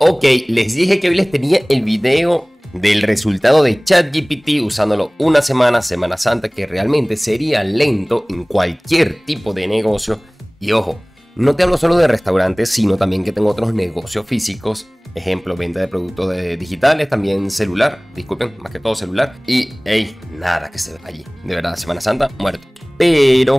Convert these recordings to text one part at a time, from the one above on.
Ok, les dije que hoy les tenía el video del resultado de ChatGPT usándolo una semana, Semana Santa, que realmente sería lento en cualquier tipo de negocio. Y ojo, no te hablo solo de restaurantes, sino también que tengo otros negocios físicos. Ejemplo, venta de productos digitales, también celular, disculpen, más que todo celular. Y, hey, nada que se ve allí. De verdad, Semana Santa, muerto. Pero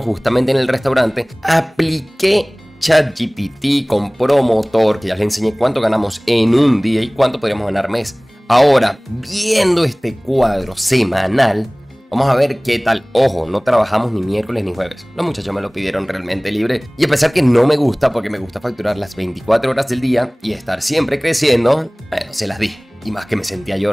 justamente en el restaurante apliqué ChatGPT con Promotor, que ya les enseñé cuánto ganamos en un día y cuánto podríamos ganar mes. Ahora, viendo este cuadro semanal, vamos a ver qué tal. Ojo, no trabajamos ni miércoles ni jueves. Los muchachos me lo pidieron realmente libre. Y a pesar que no me gusta, porque me gusta facturar las 24 horas del día y estar siempre creciendo, bueno, se las di. Y más que me sentía yo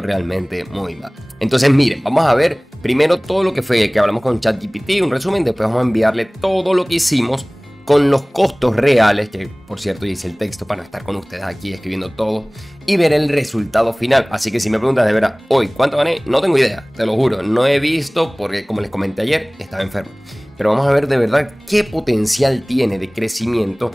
realmente muy mal. Entonces, miren, vamos a ver primero todo lo que fue que hablamos con ChatGPT, un resumen, después vamos a enviarle todo lo que hicimos con los costos reales, que por cierto hice el texto para no estar con ustedes aquí escribiendo todo, y ver el resultado final. Así que si me preguntas de verdad, hoy, ¿cuánto gané? No tengo idea, te lo juro, no he visto porque como les comenté ayer, estaba enfermo pero vamos a ver de verdad qué potencial tiene de crecimiento,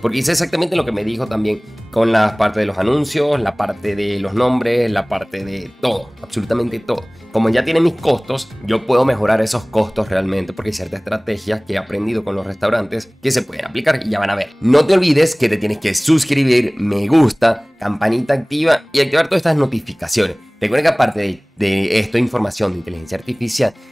porque hice exactamente lo que me dijo también con la parte de los anuncios, la parte de los nombres, la parte de todo, absolutamente todo. Como ya tiene mis costos, yo puedo mejorar esos costos realmente, porque hay ciertas estrategias que he aprendido con los restaurantes que se pueden aplicar y ya van a ver. No te olvides que te tienes que suscribir, me gusta, campanita activa y activar todas estas notificaciones. Recuerda que aparte de, de esto, información de inteligencia artificial,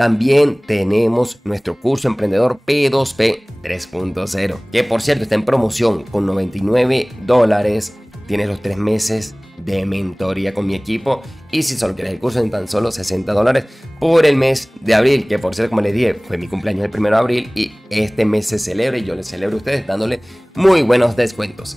también tenemos nuestro curso emprendedor P2P 3.0, que por cierto está en promoción con 99 dólares. Tienes los tres meses de mentoría con mi equipo. Y si solo quieres el curso en tan solo 60 dólares por el mes de abril, que por cierto, como les dije, fue mi cumpleaños el 1 de abril y este mes se celebra y yo les celebro a ustedes dándole muy buenos descuentos.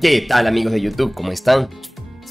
¿Qué tal amigos de YouTube? ¿Cómo están?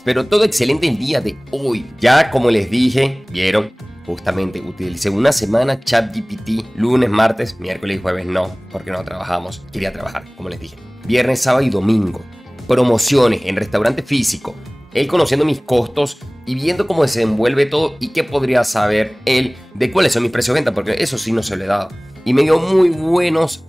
Pero todo excelente el día de hoy. Ya como les dije, vieron, justamente utilicé una semana ChatGPT, lunes, martes, miércoles y jueves no, porque no trabajamos. Quería trabajar, como les dije. Viernes, sábado y domingo. Promociones en restaurante físico. Él conociendo mis costos y viendo cómo se envuelve todo y qué podría saber él de cuáles son mis precios de venta, porque eso sí no se le he dado. Y me dio muy buenos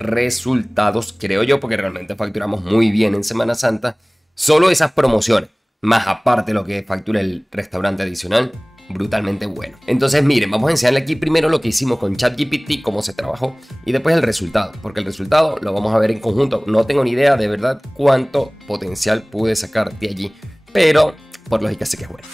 resultados, creo yo, porque realmente facturamos muy bien en Semana Santa. Solo esas promociones más aparte lo que factura el restaurante adicional, brutalmente bueno. Entonces miren, vamos a enseñarle aquí primero lo que hicimos con ChatGPT, cómo se trabajó y después el resultado, porque el resultado lo vamos a ver en conjunto. No tengo ni idea de verdad cuánto potencial pude sacar de allí, pero por lógica sé que es bueno.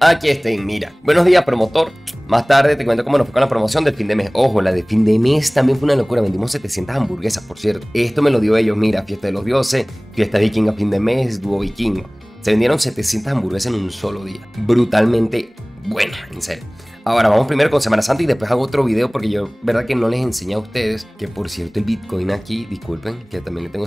Aquí estén, mira. Buenos días, promotor. Más tarde te cuento cómo nos fue con la promoción del fin de mes. Ojo, la de fin de mes también fue una locura. Vendimos 700 hamburguesas, por cierto. Esto me lo dio ellos. Mira, fiesta de los dioses, fiesta vikinga fin de mes, dúo vikingo. Se vendieron 700 hamburguesas en un solo día. Brutalmente bueno, en serio. Ahora vamos primero con Semana Santa y después hago otro video porque yo, verdad que no les enseñé a ustedes que por cierto el Bitcoin aquí, disculpen, que también le tengo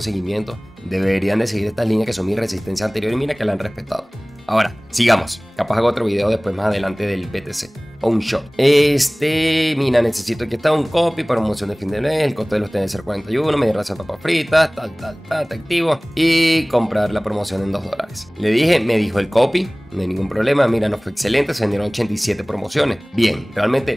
seguimiento, deberían de seguir estas líneas que son mi resistencia anterior y mira que la han respetado. Ahora, sigamos. Capaz hago otro video después más adelante del BTC. Un short. Este, mira, necesito que está un copy para promoción de fin de mes. El costo de los TNC 41, media raza de papas fritas, tal, tal, tal, activo. Y comprar la promoción en 2 dólares. Le dije, me dijo el copy, no hay ningún problema. Mira, no fue excelente, se vendieron 87 promociones. Bien, realmente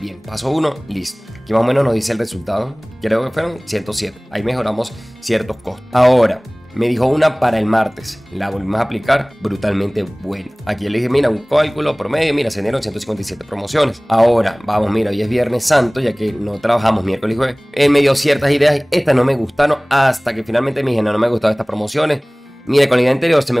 bien. Paso 1, listo. Aquí más o menos nos dice el resultado. Creo que fueron 107. Ahí mejoramos ciertos costos. Ahora, me dijo una para el martes. La volvimos a aplicar brutalmente bueno. Aquí le dije, mira, un cálculo promedio. Mira, se dieron 157 promociones. Ahora, vamos, mira, hoy es Viernes Santo, ya que no trabajamos miércoles y jueves. Él me dio ciertas ideas. Estas no me gustaron hasta que finalmente me dije, no, no me gustaron estas promociones. Mira, con la idea anterior se me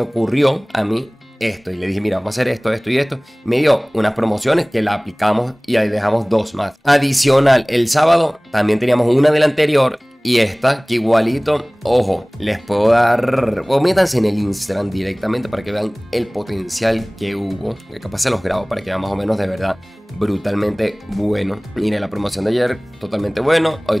ocurrió a mí esto. Y le dije, mira, vamos a hacer esto, esto y esto. Me dio unas promociones que la aplicamos y ahí dejamos dos más. Adicional, el sábado también teníamos una de la anterior y esta, que igualito, ojo, les puedo dar. O métanse en el Instagram directamente para que vean el potencial que hubo. Que capaz se los grabo para que vean más o menos de verdad brutalmente bueno. Miren, la promoción de ayer, totalmente bueno. Hoy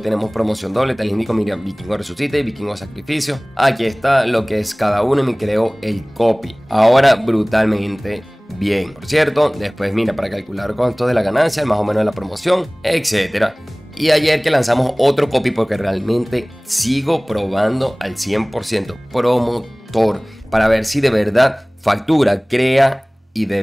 tenemos promoción doble. Te les indico, miren, Vikingo Resucite y Vikingo Sacrificio. Aquí está lo que es cada uno y me creo el copy. Ahora, brutalmente bien. Por cierto, después mira para calcular cuánto de la ganancia, más o menos de la promoción, etcétera. Y ayer que lanzamos otro copy porque realmente sigo probando al 100% promotor para ver si de verdad factura, crea y de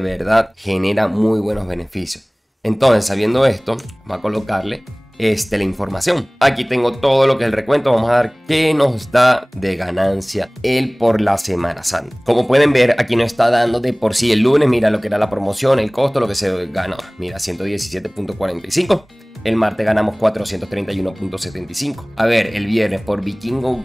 verdad genera muy buenos beneficios. Entonces, sabiendo esto, vamos a colocarle este, la información. Aquí tengo todo lo que el recuento. Vamos a ver qué nos da de ganancia el por la Semana Santa. Como pueden ver, aquí nos está dando de por sí el lunes. Mira lo que era la promoción, el costo, lo que se ganó. Mira, 117.45. El martes ganamos 431.75. A ver, el viernes por Vikingo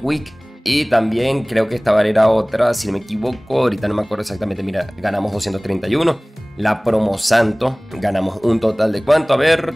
Week y también creo que esta era otra, si no me equivoco, ahorita no me acuerdo exactamente, mira, ganamos 231. La promo santo, ganamos un total de cuánto, a ver,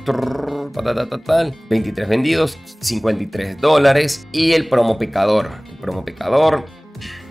23 vendidos, 53 dólares. Y el promo pecador, el promo pecador,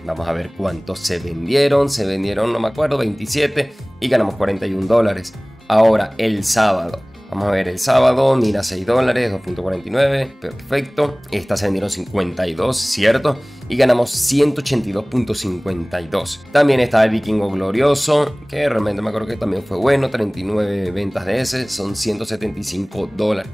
vamos a ver cuántos se vendieron, se vendieron, no me acuerdo, 27 y ganamos 41 dólares. Ahora, el sábado, Vamos a ver el sábado, mira 6 dólares, 2.49, perfecto. Esta se vendieron 52, ¿cierto? Y ganamos 182.52. También está el Vikingo Glorioso, que realmente me acuerdo que también fue bueno, 39 ventas de ese, son 175 dólares.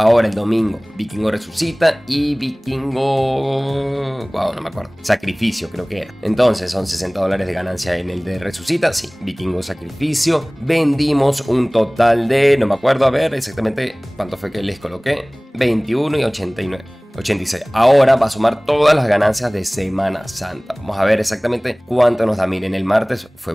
Ahora el domingo, Vikingo resucita y Vikingo... Wow, no me acuerdo. Sacrificio creo que era. Entonces son 60 dólares de ganancia en el de resucita. Sí, Vikingo sacrificio. Vendimos un total de... No me acuerdo, a ver exactamente cuánto fue que les coloqué. 21 y 89. 86. Ahora va a sumar todas las ganancias de Semana Santa. Vamos a ver exactamente cuánto nos da. Miren, el martes fue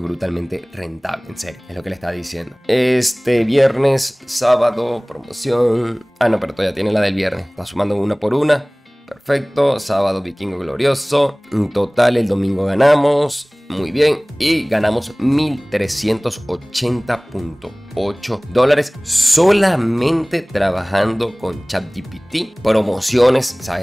brutalmente rentable, en serio. Es lo que le está diciendo. Este viernes, sábado, promoción. Ah, no, pero todavía tiene la del viernes. Está sumando una por una. Perfecto, sábado vikingo glorioso. En total el domingo ganamos. Muy bien. Y ganamos 1.380.8 dólares solamente trabajando con ChatGPT. Promociones, sea,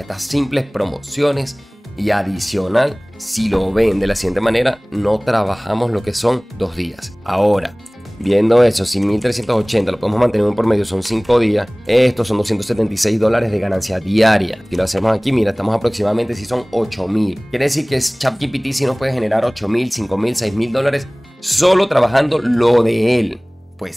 estas simples promociones. Y adicional, si lo ven de la siguiente manera, no trabajamos lo que son dos días. Ahora, Viendo eso, si 1380 lo podemos mantener por medio, son 5 días. Estos son 276 dólares de ganancia diaria. Si lo hacemos aquí, mira, estamos aproximadamente si son 8000. Quiere decir que ChatGPT si nos puede generar 8000, 5000, 6000 dólares solo trabajando lo de él. Pues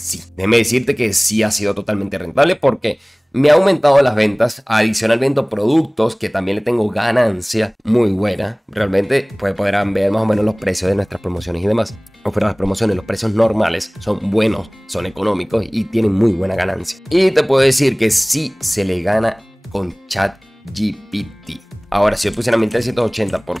sí, déjeme decirte que sí ha sido totalmente rentable porque me ha aumentado las ventas, adicionalmente productos que también le tengo ganancia muy buena. Realmente pues podrán ver más o menos los precios de nuestras promociones y demás. O fuera las promociones, los precios normales son buenos, son económicos y tienen muy buena ganancia. Y te puedo decir que sí se le gana con ChatGPT. Ahora, si yo pusiera 1380 por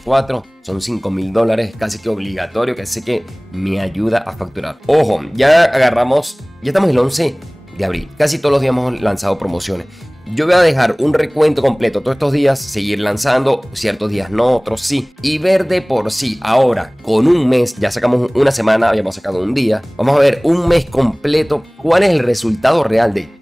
4, son 5 mil dólares, casi que obligatorio, que sé que me ayuda a facturar. Ojo, ya agarramos, ya estamos el 11 de abril. Casi todos los días hemos lanzado promociones. Yo voy a dejar un recuento completo todos estos días, seguir lanzando, ciertos días no, otros sí, y ver de por sí. Ahora, con un mes, ya sacamos una semana, habíamos sacado un día, vamos a ver un mes completo cuál es el resultado real de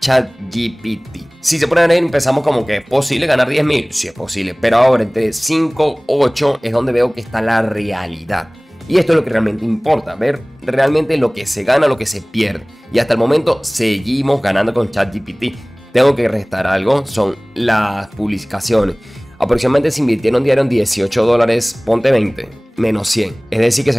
ChatGPT. Si se ponen a ver, empezamos como que es posible ganar 10 mil, sí es posible, pero ahora entre 5, 8 es donde veo que está la realidad. Y esto es lo que realmente importa, ver realmente lo que se gana, lo que se pierde. Y hasta el momento seguimos ganando con ChatGPT. Tengo que restar algo, son las publicaciones. Aproximadamente se invirtieron diario en 18 dólares, ponte 20, menos 100. Es decir, que se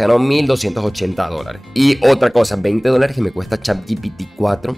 ganó 1280 dólares. Y otra cosa, 20 dólares que me cuesta ChatGPT 4,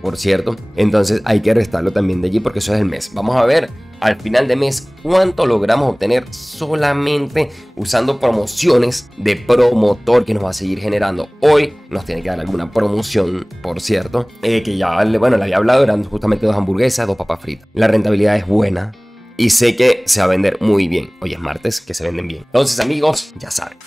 por cierto. Entonces hay que restarlo también de allí porque eso es el mes. Vamos a ver al final de mes cuánto logramos obtener solamente usando promociones de promotor que nos va a seguir generando. Hoy nos tiene que dar alguna promoción, por cierto, eh, que ya, bueno, le había hablado, eran justamente dos hamburguesas, dos papas fritas. La rentabilidad es buena. Y sé que se va a vender muy bien. Hoy es martes, que se venden bien. Entonces amigos, ya saben.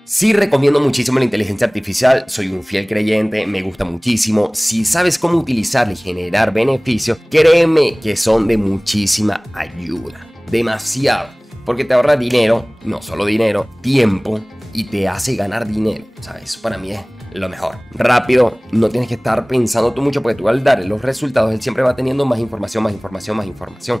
Sí recomiendo muchísimo la inteligencia artificial, soy un fiel creyente, me gusta muchísimo. Si sabes cómo utilizarla y generar beneficios, créeme que son de muchísima ayuda. Demasiado. Porque te ahorra dinero, no solo dinero, tiempo y te hace ganar dinero. ¿Sabes? Eso para mí es lo mejor. Rápido, no tienes que estar pensando tú mucho porque tú al dar los resultados, él siempre va teniendo más información, más información, más información.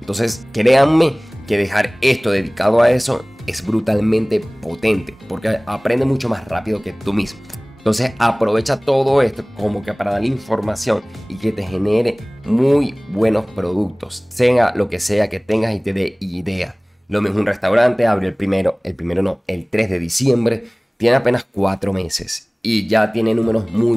Entonces, créanme que dejar esto dedicado a eso es brutalmente potente porque aprende mucho más rápido que tú mismo. Entonces aprovecha todo esto como que para dar información y que te genere muy buenos productos, sea lo que sea que tengas y te dé idea. Lo mismo un restaurante abrió el primero, el primero no, el 3 de diciembre, tiene apenas 4 meses y ya tiene números muy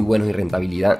buenos y rentabilidad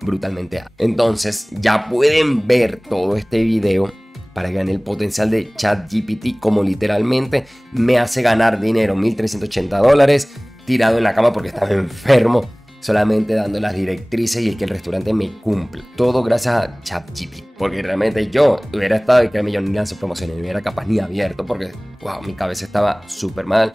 brutalmente alta. Entonces ya pueden ver todo este video para ganar el potencial de ChatGPT como literalmente me hace ganar dinero, 1380 dólares, tirado en la cama porque estaba enfermo. solamente dando las directrices y el que el restaurante me cumple. Todo gracias a ChatGPT. Porque realmente yo hubiera estado y que yo ni lanzo promociones, ni hubiera capaz ni abierto porque, wow, mi cabeza estaba súper mal,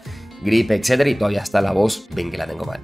gripe, etcétera, y todavía está la voz, ven que la tengo mal.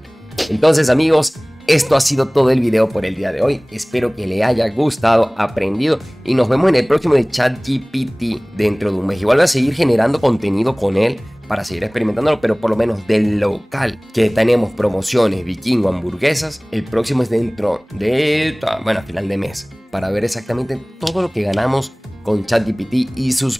Entonces, amigos, esto ha sido todo el video por el día de hoy. Espero que le haya gustado, aprendido y nos vemos en el próximo de ChatGPT dentro de un mes. Igual voy a seguir generando contenido con él para seguir experimentándolo, pero por lo menos del local que tenemos promociones vikingo hamburguesas, el próximo es dentro de, bueno, a final de mes, para ver exactamente todo lo que ganamos con ChatGPT y sus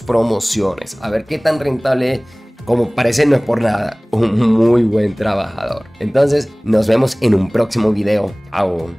promociones. A ver qué tan rentable es como parece no es por nada, un muy buen trabajador. Entonces, nos vemos en un próximo video. Chao.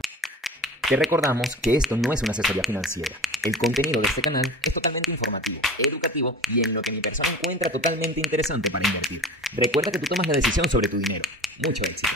Te recordamos que esto no es una asesoría financiera. El contenido de este canal es totalmente informativo, educativo y en lo que mi persona encuentra totalmente interesante para invertir. Recuerda que tú tomas la decisión sobre tu dinero. Mucho éxito.